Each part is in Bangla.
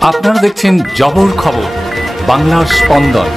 আপনারা দেখছেন জবর খবর বাংলার স্পন্দন।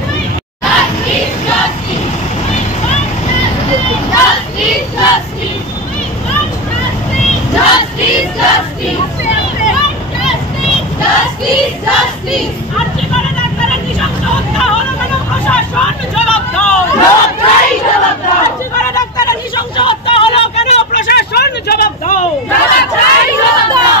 জবাব দাও।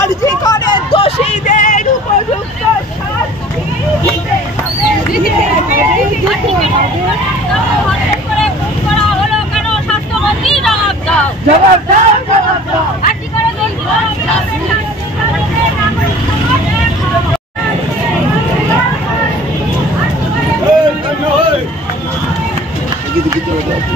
আর্জি করে দোষীদের উপযুক্ত শাস্তি দিতে হবে, দিতে হবে, দিতে হবে। জবাব দাও। জবাব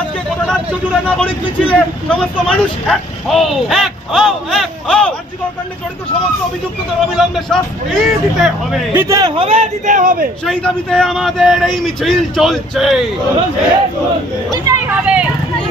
আজকে গোটা রাজ্য জুড়ে নাগরিক মিছিলে সমস্ত মানুষ এক হও। এক হও এক হও। জড়িত সমস্ত অভিযুক্তদের অবিলম্বে শাস্তি দিতে হবে। দিতে হবে দিতে হবে। সেই দাবিতে আমাদের এই মিছিল চলছে।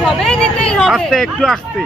আস্তে একটু আস্তে।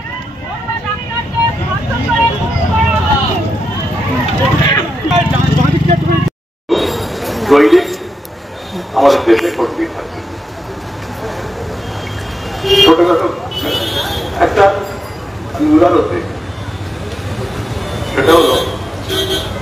দৈনিক আমাদের দেশে ঘটতেই থাকে ছোটখাটো একটা আমি উদাহরণ দিই সেটা হলো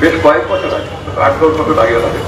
বেশ কয়েক বছর আগে আট দশ বছর আগে হবে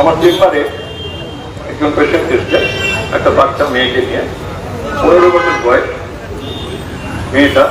আমার চেম্বারে একজন পেশেন্ট এসছে একটা বাচ্চা মেয়েকে নিয়ে। পনেরো বছর বয়স, মেয়েটা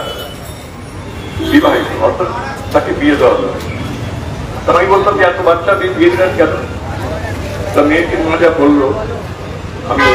বিবাহিত, অর্থাৎ তাকে বিয়ে দেওয়া হবে তা আমি বলতাম যে, এত বাচ্চা বিয়ে বিয়ে দিলেন কেন? তা মেয়েটি মজা বলল, আমি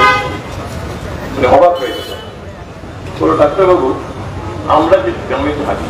মানে অবাক হয়ে গেলাম। ডাক্তারবাবু, আমরা যে গ্রামে থাকি,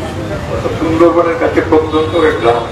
অর্থাৎ সুন্দরবনের কাছে প্রত্যন্ত এক গ্রাম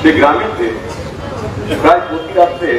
সেই গ্রামেতে প্রায় প্রতি রাত্রে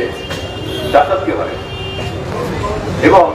ডাকাতি হয় এবং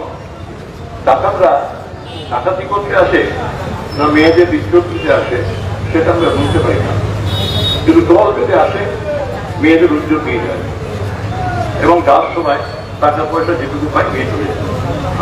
ডাকাতি করতে আসে না মেয়েদের বিদ্যুৎ দিতে আসে, সেটা আমরা বুঝতে পারি না। কিন্তু দল পেতে আসে, মেয়েদের উদ্যোগ নিয়ে যায়। এবং যাওয়ার সময় টাকা পয়সা যেটুকু পাই নিয়ে চলে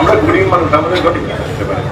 আমরা গরিব মানুষ, আমাদের ঘরে নিয়ে আসতে পারি?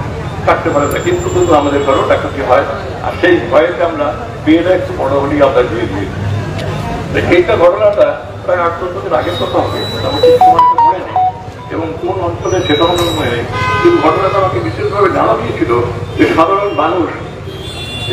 কাটতে পারে না, কিন্তু কিন্তু আমাদের ঘরেও ডাকাতি হয়। আর সেই ভয়েতে আমরা বিয়েটা একটু বড় হলেই আমরা দিয়ে দিই এইটা ঘটনাটা প্রায় আট দশ বছর আগের কথা হবে। এবং কোন অঞ্চলে সেটা কিন্তু ঘটনাটা আমাকে বিশেষভাবে জানা দিয়েছিল যে সাধারণ মানুষ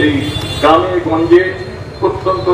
এই গ্রামে, গঞ্জে, প্রত্যন্ত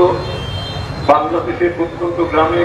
বাংলাদেশের প্রত্যন্ত গ্রামে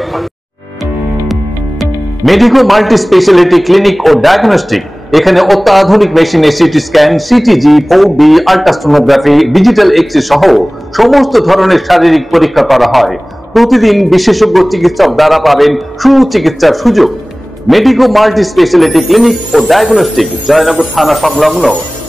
মেডিকো মাল্টি স্পেশালিটি ক্লিনিক ও ডায়াগনস্টিক এখানে অত্যাধুনিক মেশিনে CT scan, CTG four D ultrasonography digital X সহ সমস্ত ধরনের শারীরিক পরীক্ষা করা হয়। প্রতিদিন বিশেষজ্ঞ চিকিৎসক দ্বারা পাবেন সুচিকিৎসার সুযোগ। মেডিকো মাল্টি স্পেশালিটি ক্লিনিক ও ডায়াগনস্টিক জয়নগর থানা সংলগ্ন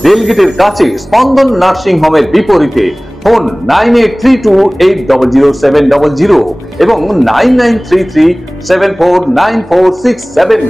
রেলগেটের কাছে স্পন্দন নার্সিং হোমের বিপরীতে phone nine eight three two eight double zero seven double zero এবং nine nine three three seven four nine four six seven.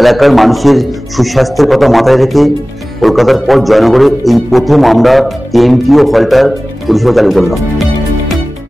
এলাকার মানুষের সুস্বাস্থ্যের কথা মাথায় রেখে কলকাতার পর জয়নগরে এই প্রথম আমরা টিএমটিও হলটার পরিষেবা চালু করলাম।